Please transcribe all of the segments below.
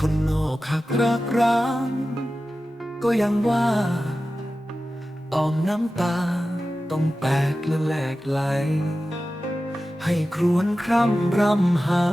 คนนอกหักรักร้างก็ยังว่าออมน้ำตาต้องแตกและแหลกไหล ให้ครวญคร่ำรำหา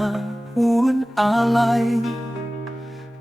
หวนอะไร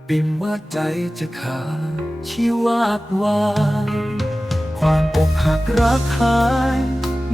ปิ่มว่าใจจะขาดชีวาดวายความอกหักรักหาย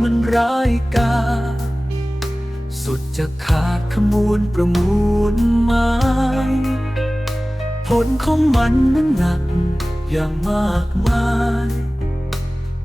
มันร้ายกา สุดจะขาดขมูลประมูลไม้ผลของมันนั้นหนักอย่างมากมาย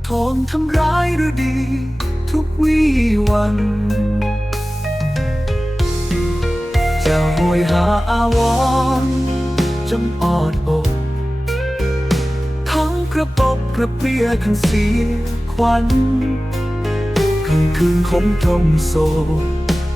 โทมทำร้ายหรือดี ทุกวี่วัน ยหาอาวรจนอ่อนอกทั้งกระปบกระเปียขันเสียควันคืนคืนคมทมโศ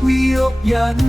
วิยกยัน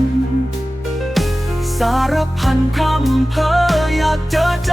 สารพันคำเพ้ออยากเจอใจ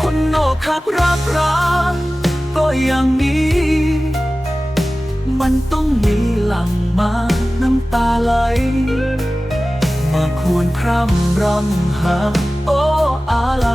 คนนอกขักรักร้าก็อย่างนี้ มันต้องมีหลัง รพร่ำรำหาโอ้อะไร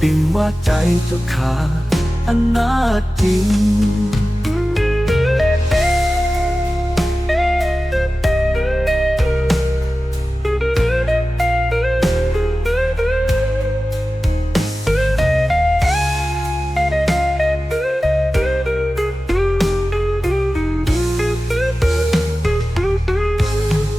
ปิ่งว่าใจจะขาดอันน่าจริง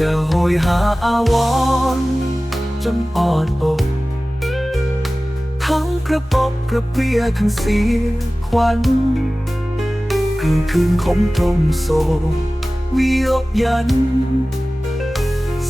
จะโหยหาอาวรจนอ่อนอกทั้งกระปบกระเปียทั้งเสียควันคืนคืนคมตรงโศวิยกยัน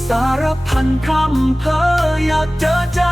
สารพันคำเพ้ออยากเจอใจ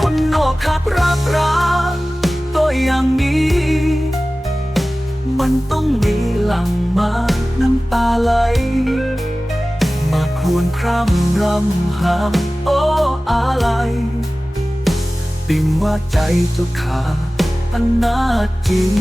คนนอกขับรักร้างก็อย่างนี้ มันต้องมีหลังมาน้ำตาไหล มาควรพร่ำรำหามโอ้อะไรปิมว่าใจจะขาดอันนาจริง